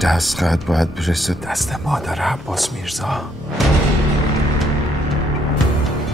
دستخط باید برسه دست مادر عباس میرزا.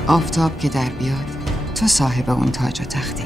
آفتاب که در بیاد تو صاحب اون تاج و تختی.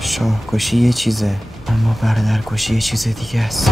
شاه کشی یه چیزه اما برادر کشی یه چیز دیگه است.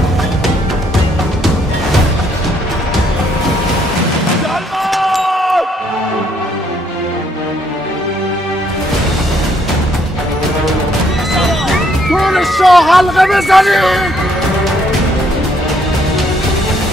شاه حلقه بزنید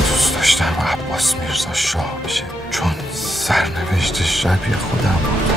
دوست داشتم عباس میرزا شاه بشه. چون سرنوشت شبیه خودم بود.